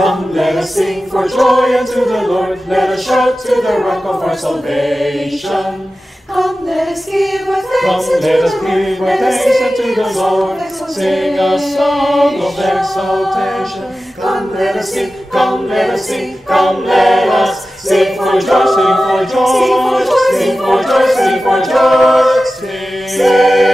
Come, let us sing for joy unto the Lord. Let us shout to the rock of our salvation. Come, let us give our thanks Come, unto let us the give Lord. our thanks sing unto a the song Lord. of Sing a song of exaltation. Come, let us sing. Come, let us sing. Come, let us sing for joy. Sing for joy. Sing for joy. Sing for joy. Sing for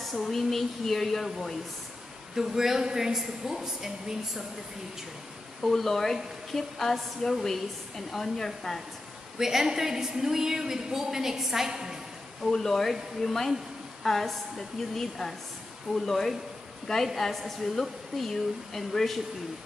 so we may hear your voice. The world turns to hopes and dreams of the future. O Lord, keep us your ways and on your path. We enter this new year with hope and excitement. O Lord, remind us that you lead us. O Lord, guide us as we look to you and worship you.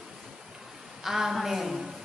Amen. God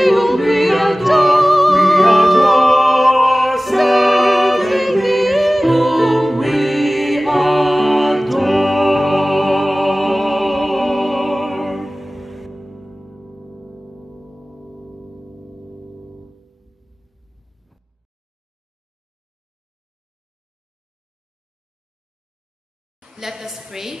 Let us pray.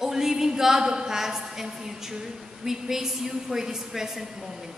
O living God of past and future, we praise you for this present moment.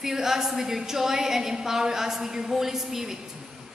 Fill us with your joy and empower us with your Holy Spirit,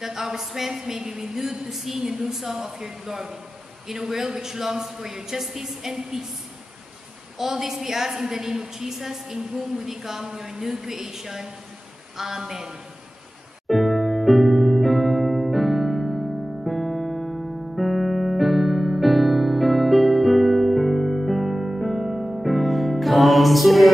that our strength may be renewed to sing a new song of your glory in a world which longs for your justice and peace. All this we ask in the name of Jesus, in whom we become your new creation. Amen.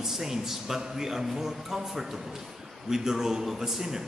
Be saints, but we are more comfortable with the role of a sinner.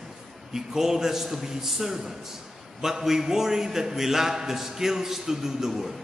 He called us to be servants, but we worry that we lack the skills to do the work.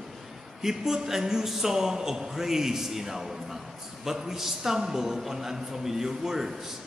He put a new song of praise in our mouths, but we stumble on unfamiliar words.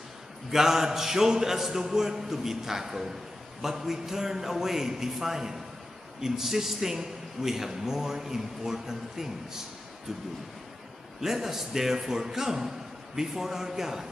God showed us the work to be tackled, but we turn away defiant, insisting we have more important things to do. Let us therefore come before our God.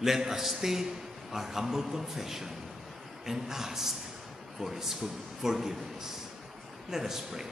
Let us state our humble confession and ask for His forgiveness. Let us pray.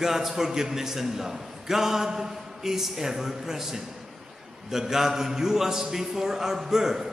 God's forgiveness and love. God is ever present. The God who knew us before our birth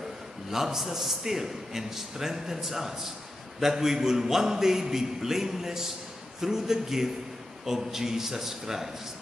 loves us still and strengthens us that we will one day be blameless through the gift of Jesus Christ.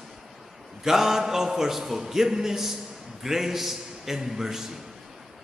God offers forgiveness, grace, and mercy.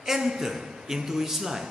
Enter into His life.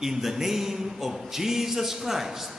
In the name of Jesus Christ,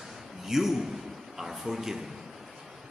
you are forgiven.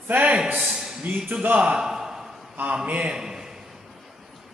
Thanks be to God. Amen.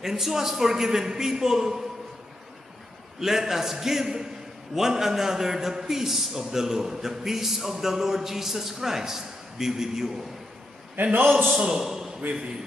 And so, as forgiven people, let us give one another the peace of the Lord. The peace of the Lord Jesus Christ be with you all. And also with you.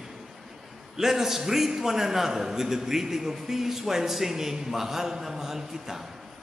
Let us greet one another with the greeting of peace while singing, Mahal na mahal kita,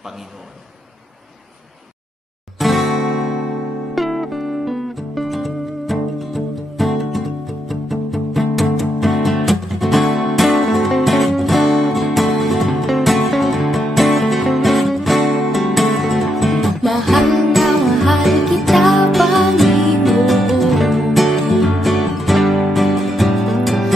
Panginoon.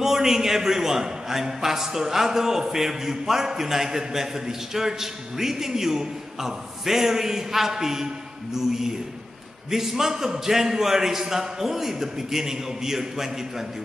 Morning, everyone. I'm Pastor Ado of Fairview Park United Methodist Church, greeting you a very happy New Year. This month of January is not only the beginning of year 2021,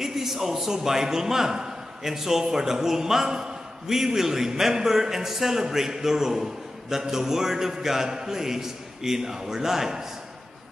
it is also Bible month. And so for the whole month, we will remember and celebrate the role that the Word of God plays in our lives.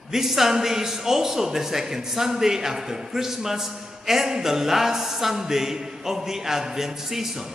This Sunday is also the second Sunday after Christmas and the last Sunday of the Advent season.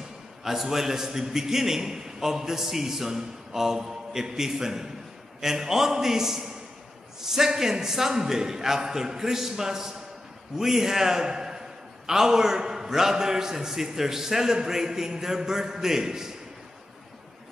as well as the beginning of the season of Epiphany. And on this second Sunday after Christmas, we have our brothers and sisters celebrating their birthdays.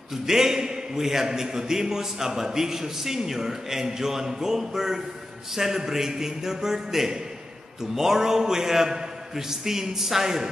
Today, we have Nicodemus Abadicio Sr. and John Goldberg celebrating their birthday. Tomorrow, we have Christine Syre.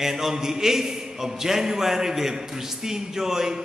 And on the 8th of January, we have Christine Joy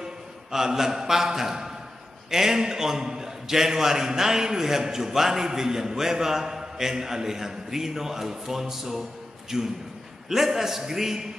uh. And on January 9, we have Giovanni Villanueva and Alejandrino Alfonso Jr. Let us greet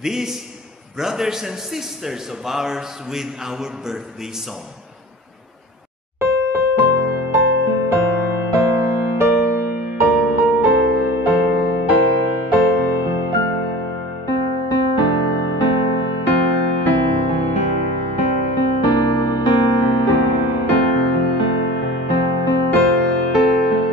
these brothers and sisters of ours with our birthday song.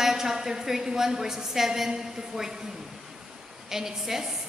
Jeremiah chapter 31, verses 7 to 14. And it says,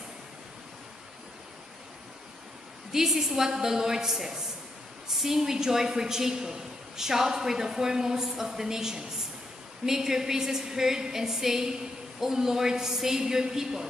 This is what the Lord says Sing with joy for Jacob, shout for the foremost of the nations. Make your praises heard and say, O Lord, save your people,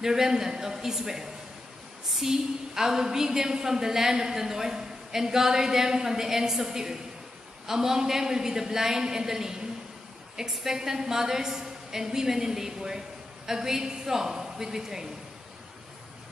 the remnant of Israel. See, I will bring them from the land of the north and gather them from the ends of the earth. Among them will be the blind and the lame, expectant mothers and women in labor, a great throng will return.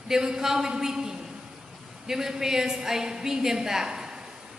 They will come with weeping. They will pray as I bring them back.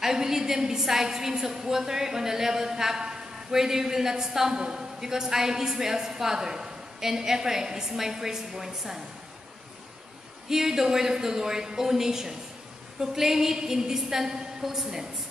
I will lead them beside streams of water on a level path where they will not stumble, because I am Israel's father, and Ephraim is my firstborn son. Hear the word of the Lord, O nations. Proclaim it in distant coastlands.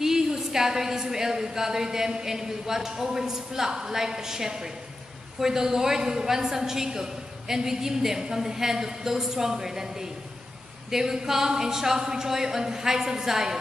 He who scattered Israel will gather them and will watch over his flock like a shepherd. For the Lord will ransom Jacob and redeem them from the hand of those stronger than they. They will come and shout for joy on the heights of Zion.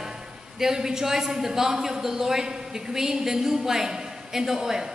They will rejoice in the bounty of the Lord, the grain, the new wine, and the oil,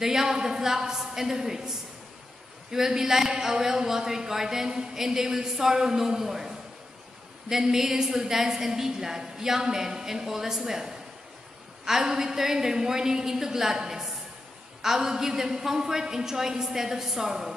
the young of the flocks and the herds. They will be like a well-watered garden, and they will sorrow no more. Then maidens will dance and be glad, young men and all as well. I will return their mourning into gladness. I will give them comfort and joy instead of sorrow.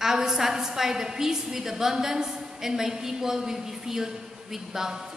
I will satisfy the priest with abundance, and my people will be filled with bounty.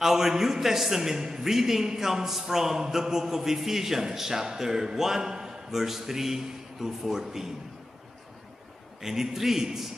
Our New Testament reading comes from the book of Ephesians, chapter 1, verse 3 to 14. And it reads,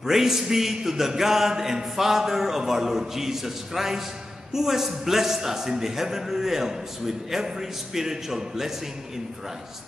Praise be to the God and Father of our Lord Jesus Christ, who has blessed us in the heavenly realms with every spiritual blessing in Christ.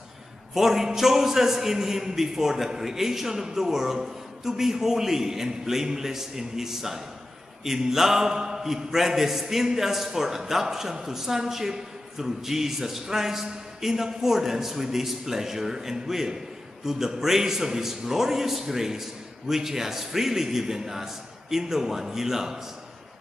For he chose us in him before the creation of the world to be holy and blameless in his sight. In love, he predestined us for adoption to sonship through Jesus Christ in accordance with his pleasure and will, to the praise of his glorious grace, which he has freely given us in the one he loves.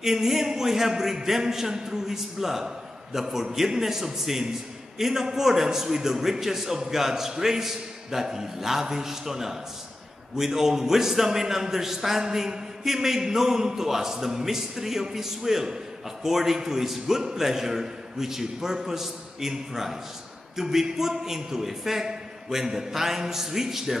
In him we have redemption through his blood, the forgiveness of sins, in accordance with the riches of God's grace that he lavished on us. With all wisdom and understanding, he made known to us the mystery of his will, according to his good pleasure, which he purposed in Christ, to be put into effect when the times reach their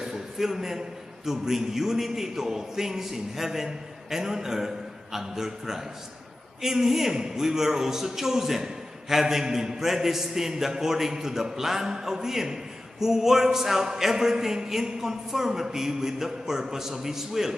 fulfillment, to bring unity to all things in heaven and on earth under Christ. In him we were also chosen, having been predestined according to the plan of him who works out everything in conformity with the purpose of his will,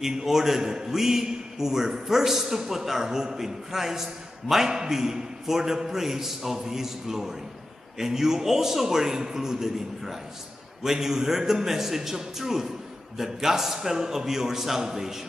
in order that we who were first to put our hope in Christ might be for the praise of his glory. And you also were included in Christ when you heard the message of truth, the gospel of your salvation.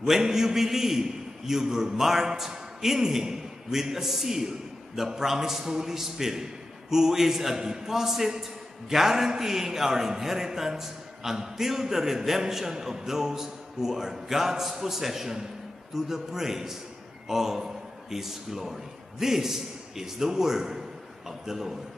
When you believed, you were marked in him with a seal, the promised Holy Spirit, who is a deposit guaranteeing our inheritance until the redemption of those who are God's possession to the praise of his glory. This is the word of the Lord.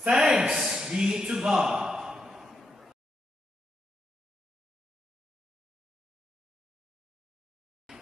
Thanks be to God.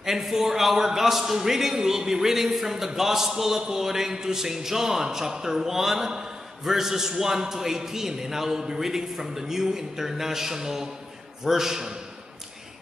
And for our gospel reading, we will be reading from the gospel according to St. John, chapter 1, verses 1 to 18. And I will be reading from the New International Version.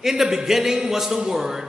In the beginning was the Word,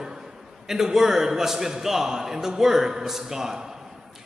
and the Word was with God, and the Word was God.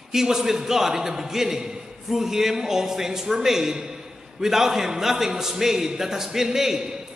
He was with God in the beginning. Through him all things were made. Without him nothing was made that has been made.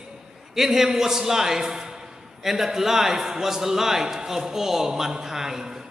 In him was life, and that life was the light of all mankind.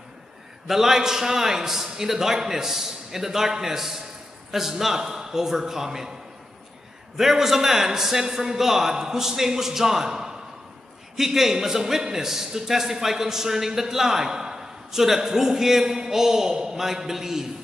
The light shines in the darkness, and the darkness has not overcome it. There was a man sent from God whose name was John. He came as a witness to testify concerning that light, so that through him all might believe.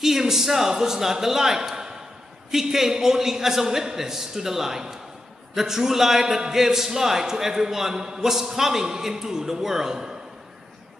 He himself was not the light. He came only as a witness to the light. The true light that gives light to everyone was coming into the world.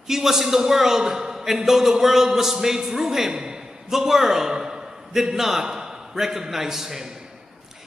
He was in the world, and though the world was made through him, the world did not recognize him.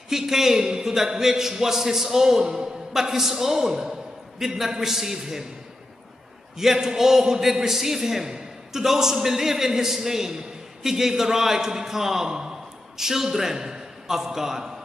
He came to that which was his own, but his own did not receive him. Yet to all who did receive him, to those who believe in his name, he gave the right to become children of God.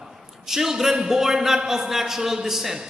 Children born not of natural descent,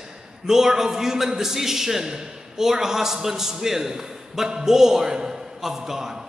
nor of human decision or a husband's will, but born of God.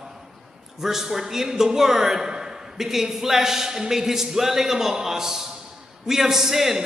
Verse 14 The Word became flesh and made his dwelling among us. We have seen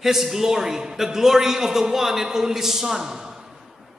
his glory, the glory of the one and only Son,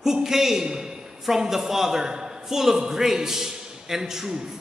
who came from the Father, full of grace and truth.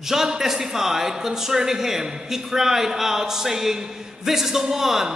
John testified concerning him. He cried out, saying, This is the one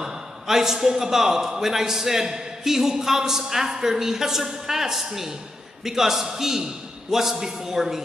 I spoke about when I said, He who comes after me has surpassed me, because he was before me.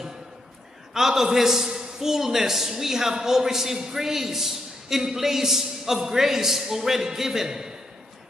Out of his fullness we have all received grace in place of grace already given.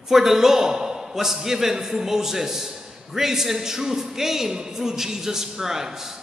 For the law was given through Moses. Grace and truth came through Jesus Christ.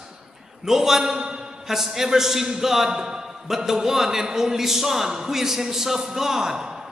No one has ever seen God but the one and only Son, who is himself God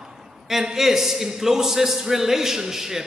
and is in closest relationship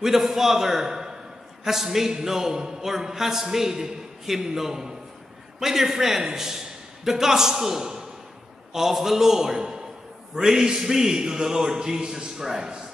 with the Father, has made known or has made him known. My dear friends, the gospel of the Lord. Praise be to the Lord Jesus Christ.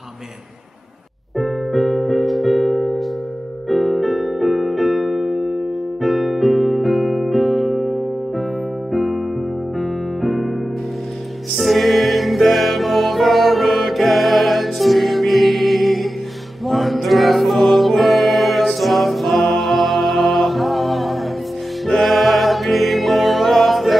Amen.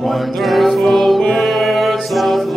Wonderful words of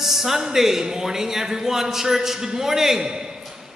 Sunday morning, everyone. Church, good morning.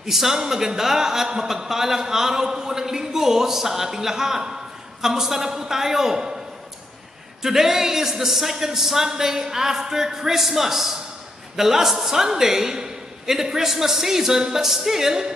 Isang maganda at mapagpalang araw po ng linggo sa ating lahat. Kamusta na po tayo? Today is the second Sunday after Christmas. The last Sunday in the Christmas season, but still,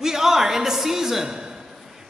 we are in the season.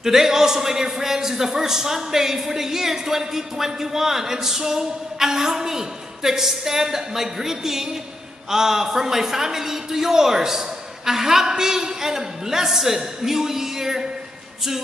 Today also, my dear friends, is the first Sunday for the year 2021. And so, allow me to extend my greeting uh, from my family to yours. A happy and a blessed New Year to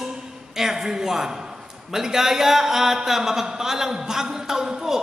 everyone. Maligaya at uh, mapagpalang bagong taon po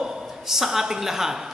sa ating lahat.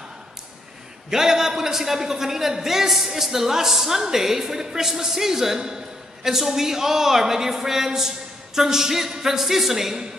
Gaya nga po ng sinabi ko kanina, this is the last Sunday for the Christmas season. And so we are, my dear friends, transi- transitioning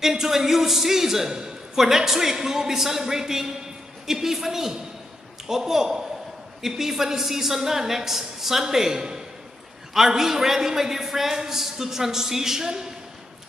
into a new season. For next week, we will be celebrating Epiphany. Opo, Epiphany season na next Sunday. Are we ready, my dear friends, to transition?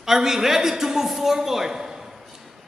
Are we ready to move forward?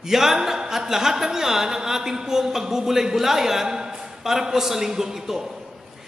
Yan at lahat ng yan ang ating pong pagbubulay-bulayan para po sa linggong ito.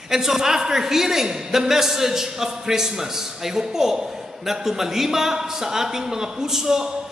And so after hearing the message of Christmas, I hope po na tumalima sa ating mga puso,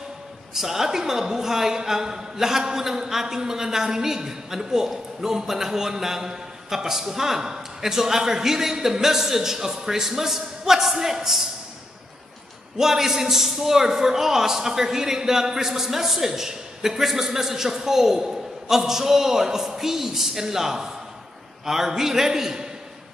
sa ating mga buhay, ang lahat po ng ating mga narinig. Ano po? Noong panahon ng Kapaskuhan. And so after hearing the message of Christmas, what's next? What is in store for us after hearing the Christmas message? The Christmas message of hope, of joy, of peace and love. Are we ready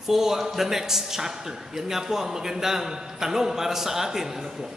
for the next chapter? Yan nga po ang magandang tanong para sa atin. Ano po?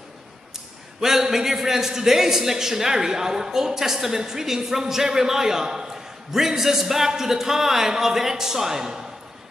Well, my dear friends, today's lectionary, our Old Testament reading from Jeremiah, brings us back to the time of the exile.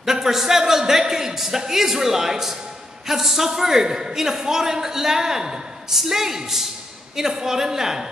That for several decades, the Israelites have suffered in a foreign land, slaves in a foreign land.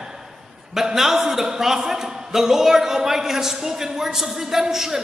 But now through the prophet, the Lord Almighty has spoken words of redemption,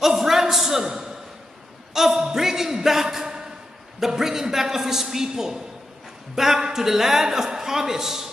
of ransom, of bringing back, the bringing back of His people, back to the land of promise,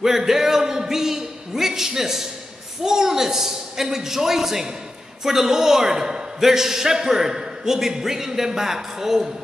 where there will be richness, fullness, and rejoicing. For the Lord, their shepherd, will be bringing them back home.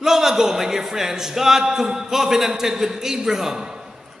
Long ago, my dear friends, God covenanted with Abraham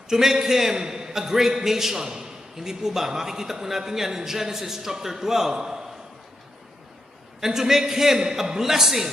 to make him a great nation. Hindi po ba? Makikita po natin yan in Genesis chapter 12. And to make him a blessing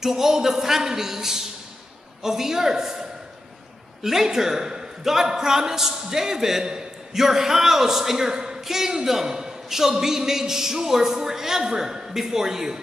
to all the families of the earth. Later, God promised David, Your house and your kingdom shall be made sure forever before you.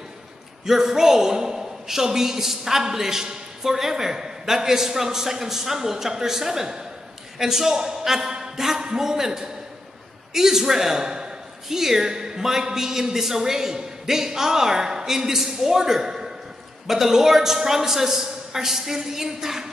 Your throne shall be established forever. That is from 2 Samuel chapter 7. And so at that moment, Israel here might be in disarray. They are in disorder. But the Lord's promises are still intact.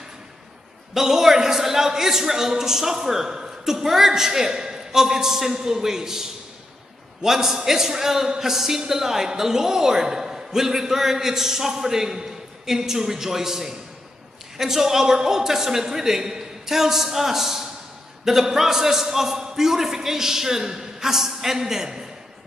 The Lord has allowed Israel to suffer, to purge it of its sinful ways. Once Israel has seen the light, the Lord will return its suffering into rejoicing. And so our Old Testament reading tells us that the process of purification has ended.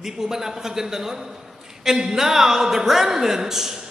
Di po ba napakaganda nun? And now the remnants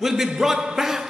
will be brought back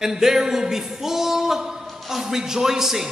and there will be full of rejoicing.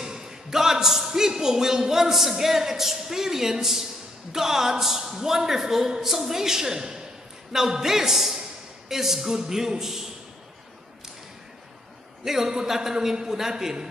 God's people will once again experience God's wonderful salvation. Now this is good news. Ngayon, kung tatanungin po natin,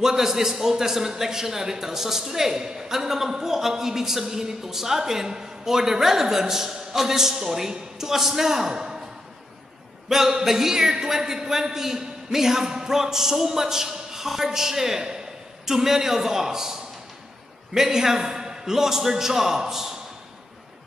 what does this Old Testament lectionary tells us today? Ano naman po ang ibig sabihin nito sa atin or the relevance of this story to us now? Well, the year 2020 may have brought so much hardship to many of us. Many have lost their jobs,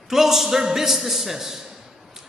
closed their businesses,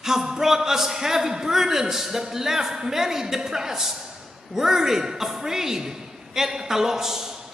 have brought us heavy burdens that left many depressed, worried, afraid, and at a loss.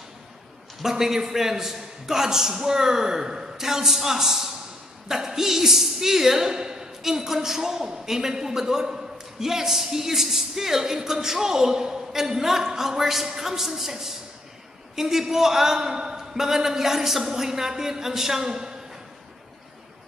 But, my dear friends, God's Word tells us that He is still in control. Amen po ba? Yes, He is still in control and not our circumstances. Hindi po ang mga nangyari sa buhay natin ang siyang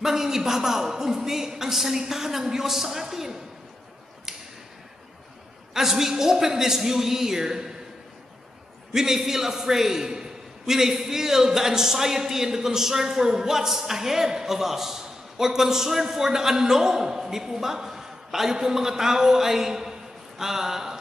mangingibabaw, kundi ang salita ng Diyos sa atin. As we open this new year, we may feel afraid. We may feel the anxiety and the concern for what's ahead of us. Or concern for the unknown. Di po ba? Tayo pong mga tao ay uh,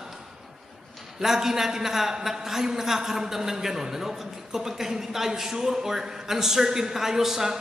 lagi natin naka, na, tayong nakakaramdam ng ganun. Ano? Kapag hindi tayo sure or uncertain tayo sa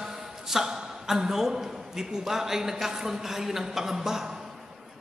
sa unknown, di po ba, ay nagkakaroon tayo ng pangamba.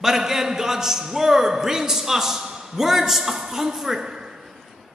But again, God's Word brings us words of comfort,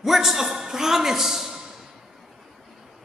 words of promise,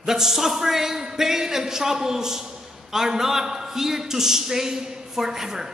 that suffering, pain, and troubles are not here to stay forever.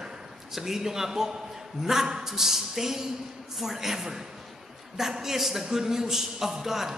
Sabihin nyo nga po, not to stay forever. That is the good news of God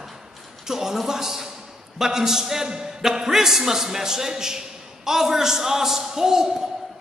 to all of us. But instead, the Christmas message offers us hope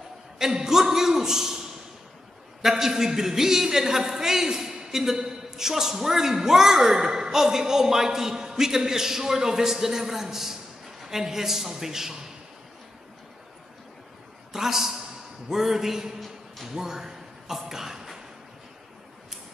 and good news that if we believe and have faith in the trustworthy word of the Almighty, we can be assured of His deliverance and His salvation. Trustworthy word of God.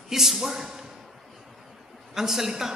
His word ang salita.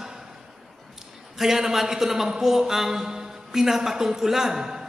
Kaya naman ito naman po ang pinapatungkulan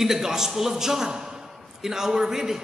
in the Gospel of John in our reading.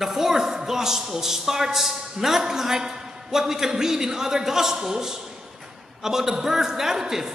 The fourth Gospel starts not like what we can read in other Gospels about the birth narrative,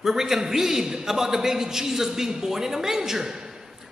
where we can read about the baby Jesus being born in a manger.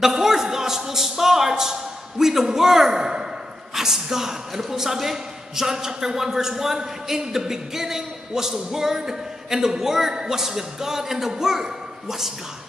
The fourth Gospel starts with the Word as God. Ano pong sabi? John chapter 1 verse 1, In the beginning was the Word, and the Word was with God, and the Word was God.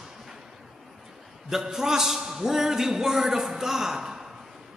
The trustworthy Word of God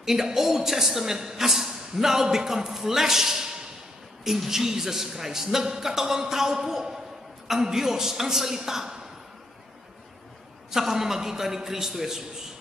in the Old Testament has now become flesh in Jesus Christ. Nagkatawang tao po ang Diyos, ang salita sa pamamagitan ni Kristo Jesus.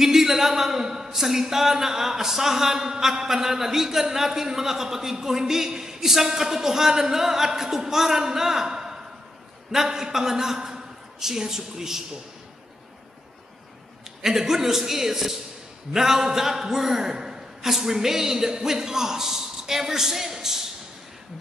Hindi na lamang salita na aasahan at pananaligan natin mga kapatid ko, hindi isang katotohanan na at katuparan na ng ipanganak si Yesu Kristo. And the good news is, now that word has remained with us ever since.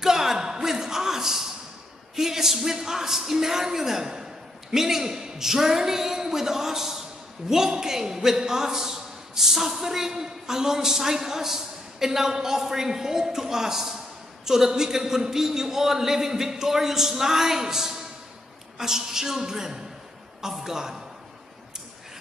God with us. He is with us, Emmanuel. Meaning, journeying with us walking with us, suffering alongside us, and now offering hope to us so that we can continue on living victorious lives as children of God.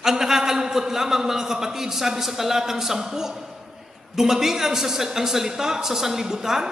Ang nakakalungkot lamang mga kapatid, sabi sa talatang sampu, dumating ang, ang salita sa sanlibutan,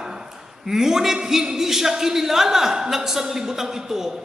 ngunit hindi siya kinilala ng sanlibutan ito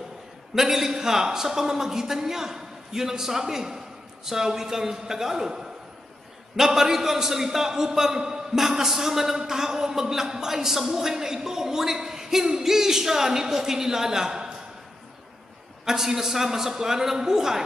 na nilikha sa pamamagitan niya. Yun ang sabi sa wikang Tagalog. Naparito ang salita upang makasama ng tao maglakbay sa buhay na ito. Ngunit hindi siya nito kinilala at sinasama sa plano ng buhay.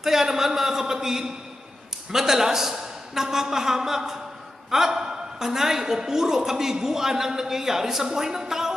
Kaya naman mga kapatid, madalas napapahamak at panay o puro kabiguan ang nangyayari sa buhay ng tao.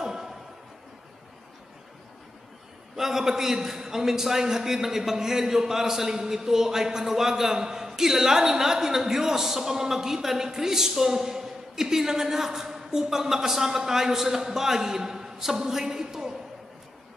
Mga kapatid, ang mensaheng hatid ng Ebanghelyo para sa linggong ito ay panawagang kilalanin natin ang Diyos sa pamamagitan ni Kristong ipinanganak upang makasama tayo sa lakbayin sa buhay na ito.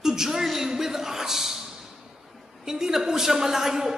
To journey with us. Hindi na po siya malayo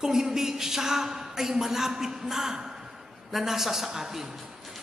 kung hindi siya ay malapit na na nasa sa atin.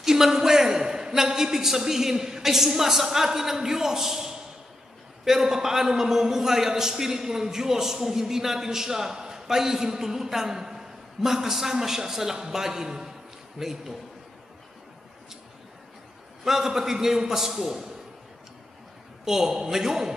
Emmanuel, nang ibig sabihin ay sumasa atin ng Diyos. Pero papaano mamumuhay ang Espiritu ng Diyos kung hindi natin siya pahihintulutang makasama siya sa lakbayin na ito? Mga kapatid, ngayong Pasko, o ngayong,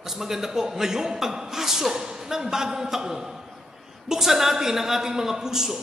mas maganda po, ngayong pagpasok ng bagong taon, buksan natin ang ating mga puso,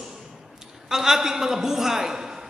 ang ating mga buhay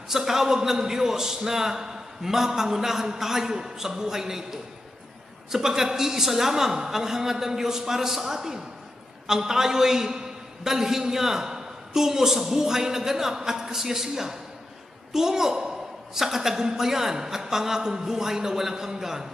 sa tawag ng Diyos na mapangunahan tayo sa buhay na ito. Sapagkat iisa lamang ang hangad ng Diyos para sa atin. Ang tayo ay dalhin niya tungo sa buhay na ganap at kasiyasiya. Tungo sa katagumpayan at pangakong buhay na walang hanggan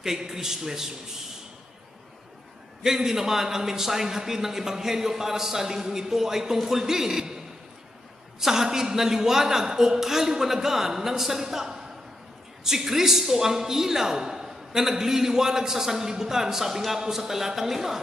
kay Kristo Jesus. Gayun din naman, ang mensaheng hatid ng Ebanghelyo para sa linggong ito ay tungkol din sa hatid na liwanag o kaliwanagan ng salita. Si Kristo ang ilaw na nagliliwanag sa sanlibutan, sabi nga po sa talatang lima.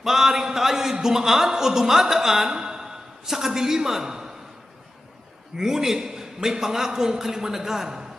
Maaring tayo'y dumaan o dumadaan sa kadiliman. Ngunit may pangakong kaliwanagan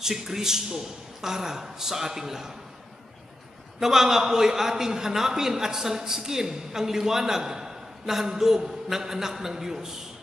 si Kristo para sa ating lahat. Nawa nga po ay ating hanapin at saliksikin ang liwanag na handog ng anak ng Diyos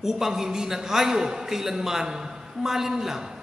upang hindi na tayo kailanman malinlang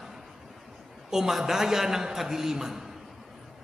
o madaya ng kadiliman.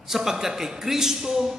Sapagkat kay Kristo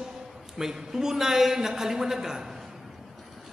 may tunay na kaliwanagan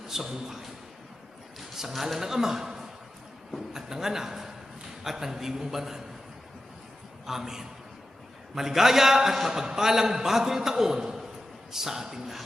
sa buhay. Sa ngalan ng Ama at ng Anak at ng Diwong Banal. Amen. Maligaya at mapagpalang bagong taon sa ating lahat.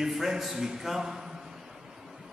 Dear friends, we come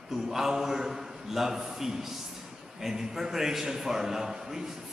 to our love feast. And in preparation for our love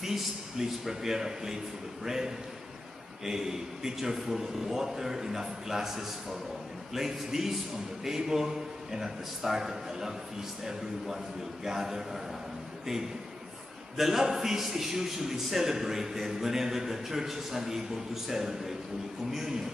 feast, please prepare a plate full of bread, a pitcher full of water, enough glasses for all. And place these on the table, and at the start of the love feast, everyone will gather around the table. The love feast is usually celebrated whenever the church is unable to celebrate Holy Communion.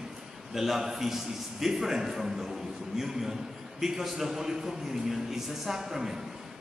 The love feast is different from the Holy Communion because the Holy Communion is a sacrament.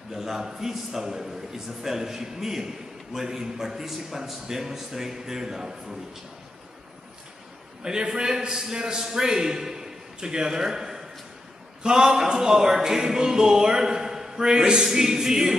The love feast, however, is a fellowship meal wherein participants demonstrate their love for each other. My dear friends, let us pray together. Come to our table, Lord. Praise be to you,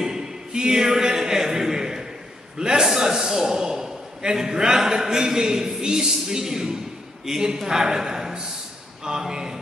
here and everywhere. Bless us all, and grant that we may feast with you in paradise. Amen.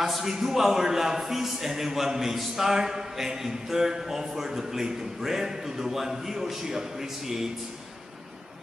As we do our love feast, anyone may start and in turn offer the plate of bread to the one he or she appreciates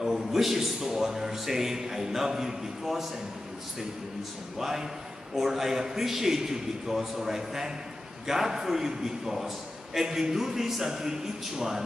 or wishes to honor, saying, I love you because, and will state the reason why, or I appreciate you because, or I thank God for you because, and we do this until each one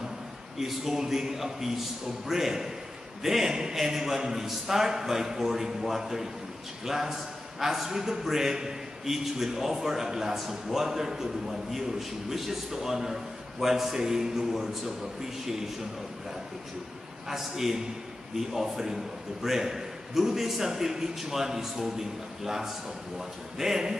is holding a piece of bread. Then anyone may start by pouring water into each glass. As with the bread, each will offer a glass of water to the one he or she wishes to honor while saying the words of appreciation of gratitude, as in the offering of the bread. Do this until each one is holding a glass of water. Then,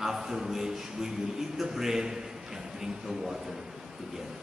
after which we will eat the bread and drink the water together.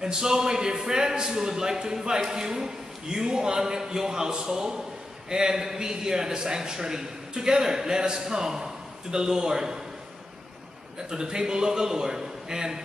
And so, my dear friends, we would like to invite you, you on your household, and we here at the sanctuary. Together, let us come to the Lord, to the table of the Lord, and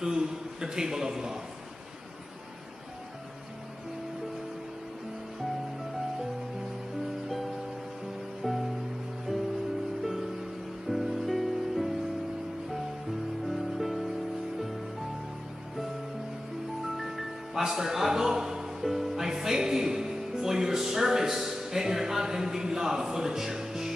to the table of love.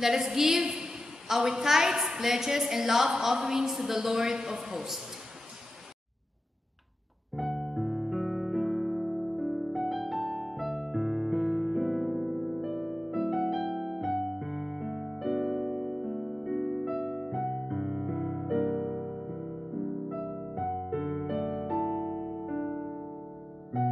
Let us give our tithes, pledges, and love offerings to the Lord of hosts.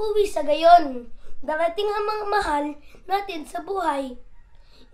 Nauuwi sa gayon. Darating ang mga mahal natin sa buhay.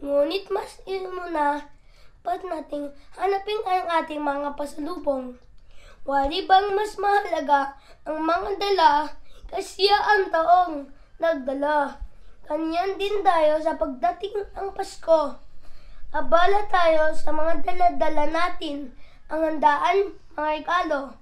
Ngunit mas muna pat nating hanapin ang ating mga pasalubong. Wari bang mas mahalaga ang mga dala kasiya ang taong nagdala. Kanyan din tayo sa pagdating ng Pasko. Abala tayo sa mga dala-dala natin, ang handaan, mga regalo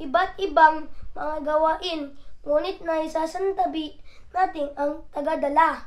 iba't ibang mga gawain, ngunit naisasantabi natin ang tagadala.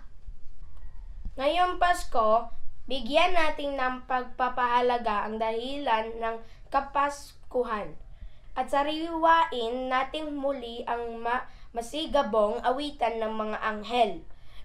Ngayong Pasko, bigyan natin ng pagpapahalaga ang dahilan ng Kapaskuhan at sariwain nating muli ang ma- masigabong awitan ng mga anghel.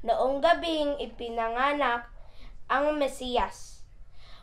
Noong gabing ipinanganak ang Mesiyas.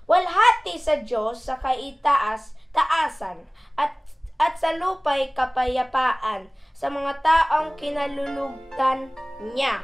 Walhati sa Diyos sa kaitaas, taasan, at at sa lupa'y kapayapaan sa mga taong kinalulugdan niya.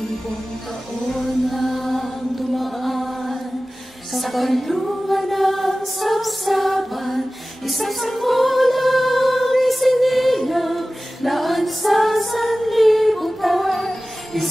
Libong taon ang dumaan sa kaluhan ng sapsapan, isang sanggol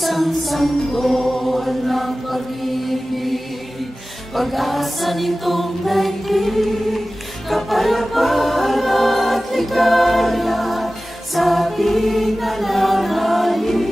isang sanggol ng pag-ibig, pag-asa nitong daigdig, kapalapala at ligaya sa pinalalalim.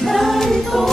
Narito,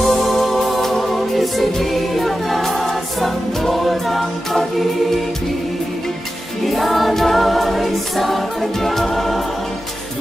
isiniyan na sanggol ng pag-ibig, ialay sa Kanya.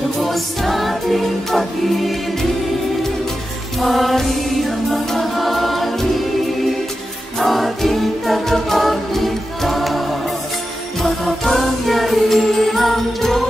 Lubos nating pag-ibig, Hari ng mga hari, ating tagapagligtas, makapangyari ng Diyos.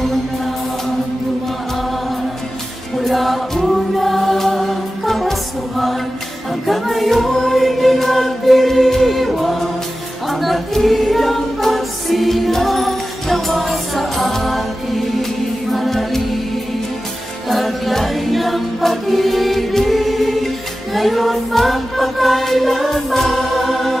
pag-ibig Ngayon magpakailanman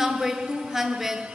number 200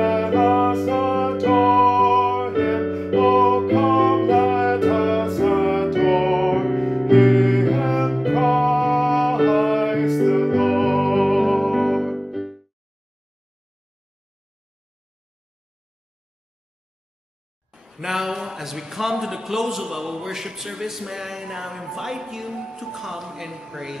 service, may I now invite you to come and pray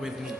with me.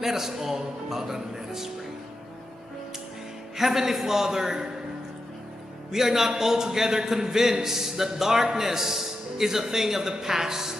Let us all bow down and let us pray. Heavenly Father, we are not altogether convinced that darkness is a thing of the past.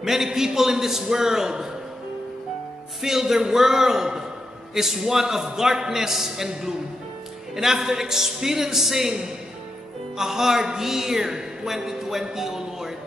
Many people in this world feel their world is one of darkness and gloom. And after experiencing a hard year, 2020, O Lord,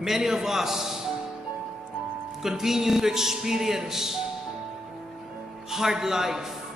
many of us continue to experience hard life.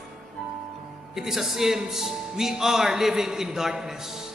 It is as if we are living in darkness.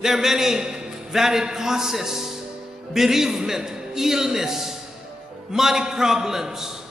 There are many varied causes, bereavement, illness, money problems,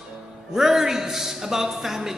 worries about family,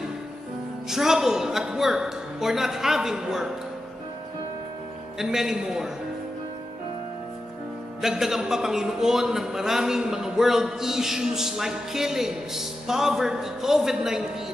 trouble at work or not having work, and many more. Dagdagan pa Panginoon ng maraming mga world issues like killings, poverty, COVID-19.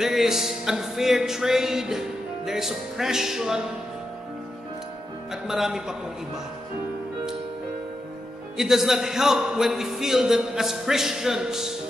There is unfair trade, there is oppression, at marami pa pong iba. It does not help when we feel that as Christians,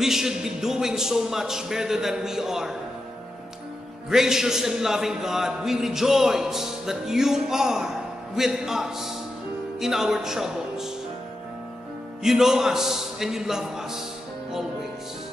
we should be doing so much better than we are. Gracious and loving God, we rejoice that you are with us in our troubles. You know us and you love us always.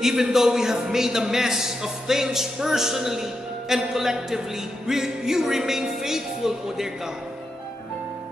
Even though we have made a mess of things personally and collectively, we, you remain faithful, O dear God.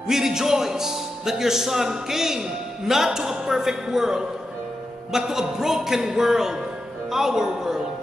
We rejoice that your Son came not to a perfect world, but to a broken world, our world,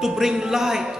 to bring light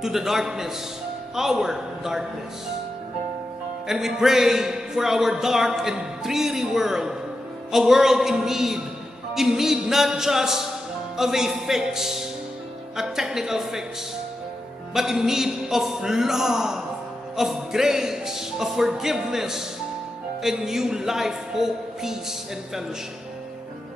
to the darkness, our darkness. And we pray for our dark and dreary world, a world in need, in need not just of a fix, a technical fix, but in need of love of grace, of forgiveness, and new life, hope, peace, and fellowship.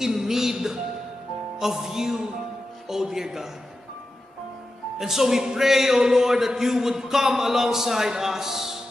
In need of you, O dear God. And so we pray, O Lord, that you would come alongside us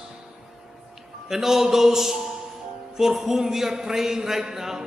and all those for whom we are praying right now,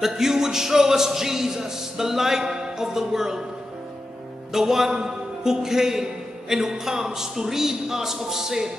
that you would show us Jesus, the light of the world, the one who came and who comes to rid us of sin,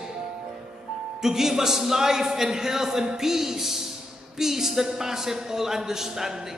to give us life and health and peace, peace that passeth all understanding.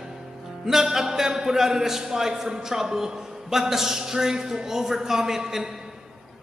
Not a temporary respite from trouble, but the strength to overcome it and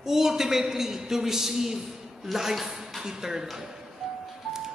ultimately to receive life eternal.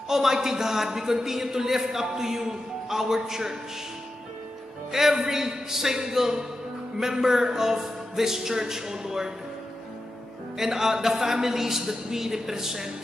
Almighty God, we continue to lift up to you our church. Every single member of this church, O Lord, and uh, the families that we represent.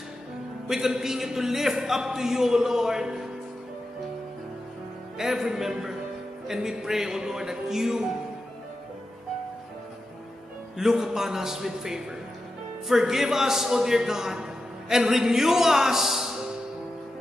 We continue to lift up to you, O Lord, every member. And we pray, O Lord, that you look upon us with favor. Forgive us, O dear God, and renew us,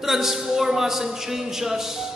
transform us, and change us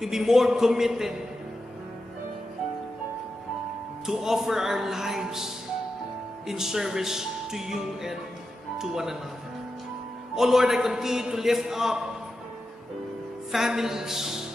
to be more committed to offer our lives in service to you and to one another. O Lord, I continue to lift up families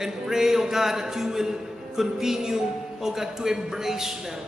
and pray, O God, that you will continue, O God, to embrace them,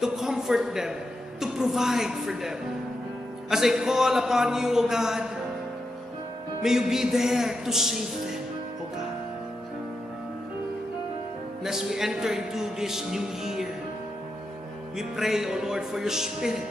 to comfort them, to provide for them. As I call upon you, O God, may you be there to save them, O God. And as we enter into this new year, we pray, O Lord, for your Spirit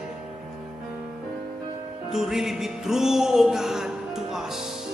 to really be true, O God, to us,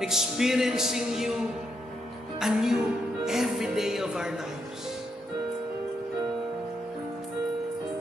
experiencing you anew every day of our lives.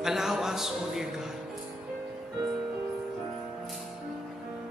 Allow us, O dear God,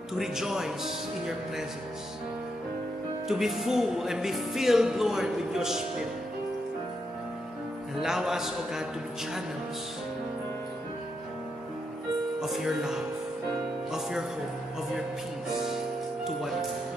to rejoice in your presence, to be full and be filled, Lord, with your Spirit. Allow us, O God, to be channels of your love, of your hope, of your peace to one another.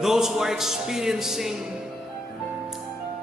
Those who are experiencing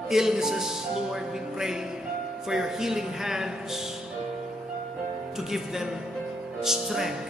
illnesses, Lord, we pray for your healing hands to give them strength,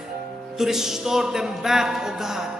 to restore them back, O God.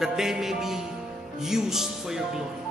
That they may be used for your glory.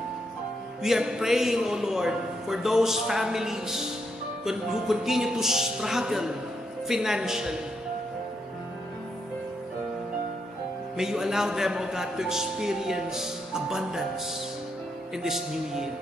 We are praying, O Lord, for those families who continue to struggle financially. May you allow them, O God, to experience abundance in this new year.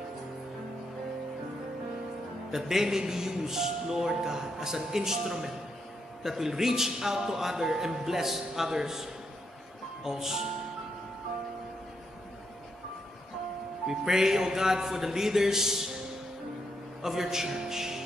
That they may be used, Lord God, as an instrument that will reach out to others and bless others also. We pray, O God, for the leaders of your church.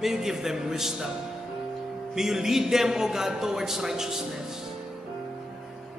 May you give them wisdom. May you lead them, O God, towards righteousness,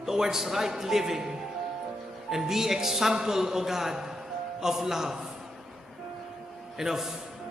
towards right living, and be example, O God, of love and of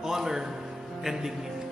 honor and dignity.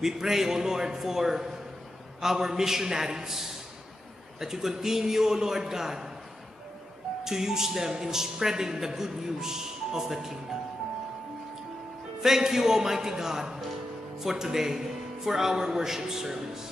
We pray, O Lord, for our missionaries, that you continue, O Lord God, to use them in spreading the good news of the kingdom. Thank you, Almighty God, for today, for our worship service.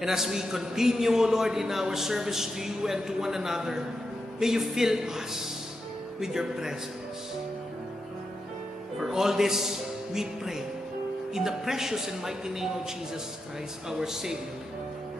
And as we continue, O Lord, in our service to you and to one another, may you fill us with your presence. For all this, we pray in the precious and mighty name of Jesus Christ, our Savior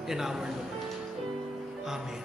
and our Lord. Amen.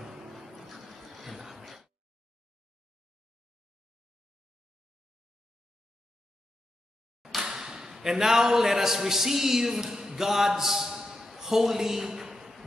and now let us receive God's holy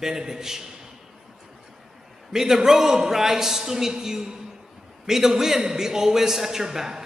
benediction. May the road rise to meet you. May the wind be always at your back.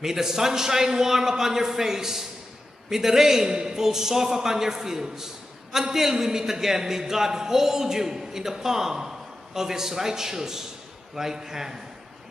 May the sunshine warm upon your face. May the rain fall soft upon your fields. Until we meet again, may God hold you in the palm of his righteous right hand.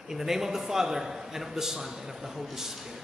In the name of the Father, and of the Son, and of the Holy Spirit.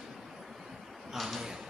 Amen.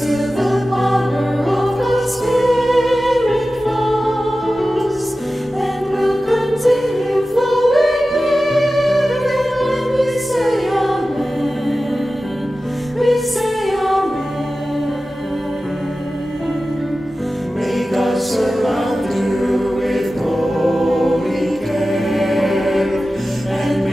Still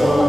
let